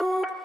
Oh.